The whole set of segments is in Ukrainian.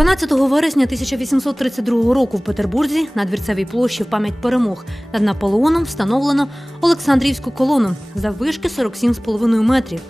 12 вересня 1832 року в Петербурзі на двірцевій площі в пам'ять перемог над Наполеоном встановлено Олександрівську колону за вишки 47,5 метрів.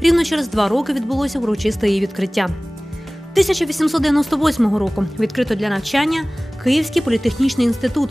Рівно через два роки відбулося урочисте її відкриття. 1898 року відкрито для навчання Київський політехнічний інститут.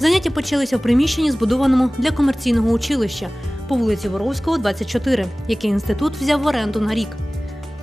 Заняття почалися в приміщенні, збудованому для комерційного училища по вулиці Воровського, 24, який інститут взяв в оренду на рік.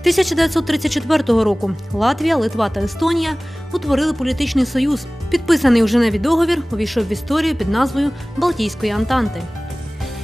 1934 року Латвія, Литва та Естонія утворили політичний союз. Підписаний у Женеві договір увійшов в історію під назвою Балтійської Антанти.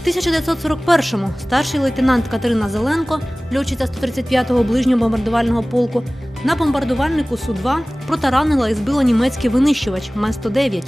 1941-му старший лейтенант Катерина Зеленко, льотчиця 135-го ближнього бомбардувального полку, на бомбардувальнику Су-2 протаранила і збила німецький винищувач М-109.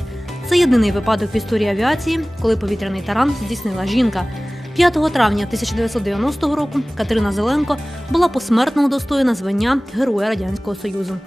Це єдиний випадок в історії авіації, коли повітряний таран здійснила жінка. 5 травня 1990 року Катерина Зеленко була посмертно удостоєна звання Героя Радянського Союзу.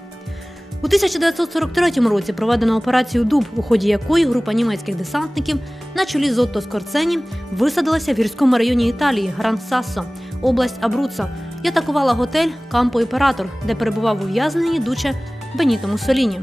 У 1943 році проведено операцію Дуб, у ході якої група німецьких десантників на чолі з Отто Скорцені висадилася в гірському районі Італії Гран Сассо, область Абруццо, і атакувала готель Кампо Імператор, де перебував ув'язнений дуче Беніто Муссоліні.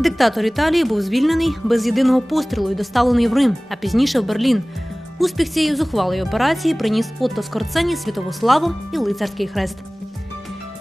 Диктатор Італії був звільнений без єдиного пострілу і доставлений в Рим, а пізніше в Берлін. Успіх цієї зухвалої операції приніс Отто Скорцені світову славу і лицарський хрест.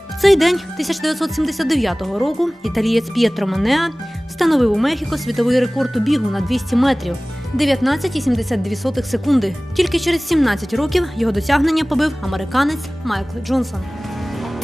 В цей день 1979 року італієць П'єтро Менеа встановив у Мехіко світовий рекорд у бігу на 200 метрів 19,72 секунди. Тільки через 17 років його досягнення побив американець Майкл Джонсон.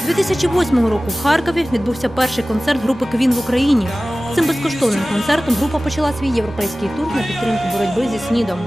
2008 року в Харкові відбувся перший концерт групи Квін в Україні. Цим безкоштовним концертом група почала свій європейський тур на підтримку боротьби зі СНІДом.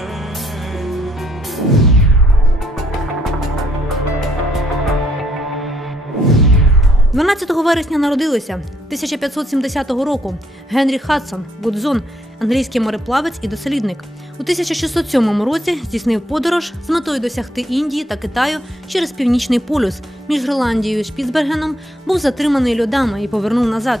12 вересня народилися 1570 року Генрі Хадсон Гудзон, англійський мореплавець і дослідник. У 1607 році здійснив подорож з метою досягти Індії та Китаю через північний полюс між Гренландією і Шпіцбергеном був затриманий льодами і повернув назад.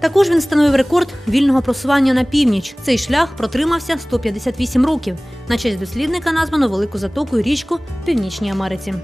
Також він встановив рекорд вільного просування на північ. Цей шлях протримався 158 років. На честь дослідника названо велику затоку і річку в Північній Америці.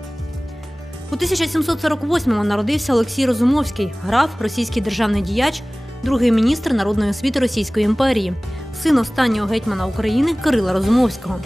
У 1748-му народився Олексій Розумовський, граф, російський державний діяч, другий міністр народної освіти Російської імперії, син останнього гетьмана України Кирила Розумовського.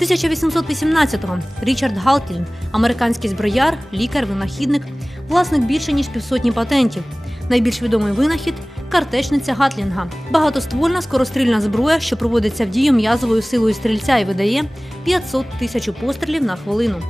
1818-го Річард Галтін, американський зброяр, лікар, винахідник, власник більше ніж півсотні патентів. Найбільш відомий винахід картечниця Гатлінга, багатоствольна скорострільна зброя, що проводиться в дію м'язовою силою стрільця і видає 500 тисяч пострілів на хвилину.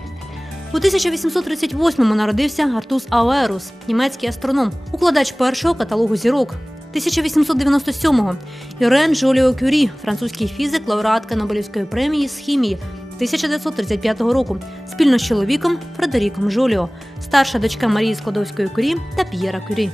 У 1838-му народився Артус Ауерус, німецький астроном, укладач першого каталогу зірок. 1897-го Йорен Жоліо Кюрі, французький фізик, лауреатка Нобелівської премії з хімії 1935 року, спільно з чоловіком Фредеріком Жоліо, старша дочка Марії Складовської Кюрі та П'єра Кюрі.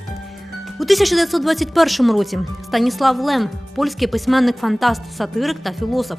У 1921 році Станіслав Лем, польський письменник, фантаст, сатирик та філософ.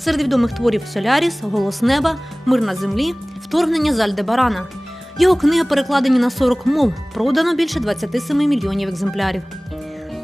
Серед відомих творів Соляріс, Голос неба, Мир на землі, Вторгнення з Альдебарана. Його книги перекладені на 40 мов, продано більше 27 мільйонів екземплярів.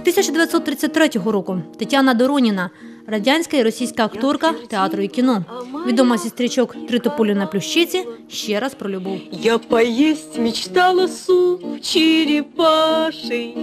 1933 року Тетяна Дороніна, радянська і російська акторка театру і кіно. Відома зі стрічок Три тополі на плющиці ще раз про любов. Я поесть мечтала суп черепаший.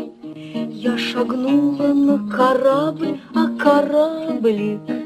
Я шагнула на корабль, а кораблик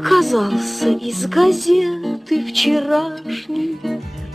оказался из газеты вчерашней.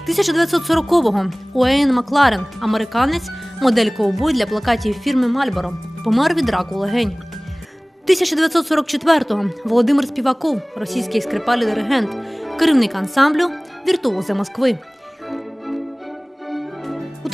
1940-го Уейн Макларен, американець, модель ковбой для плакатів фірми Мальборо, помер від раку легень. 1944-го Володимир Співаков, російський скрипаль і диригент, керівник ансамблю Віртуози Москви.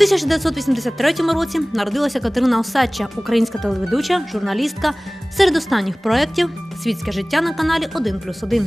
У 1983 році народилася Катерина Осадча, українська телеведуча, журналістка. Серед останніх проєктів Світське життя на каналі 1+,1.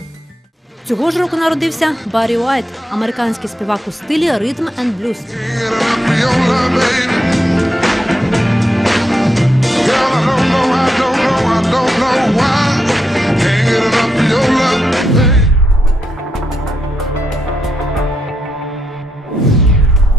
Цього ж року народився Баррі Уайт, американський співак у стилі ритм енд блюз.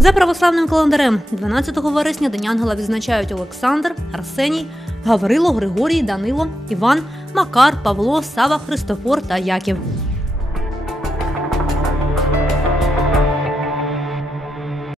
За православним календарем 12 вересня День Ангела відзначають Олександр, Арсеній, Гаврило, Григорій, Данило, Іван, Макар, Павло, Сава, Христофор та Яків.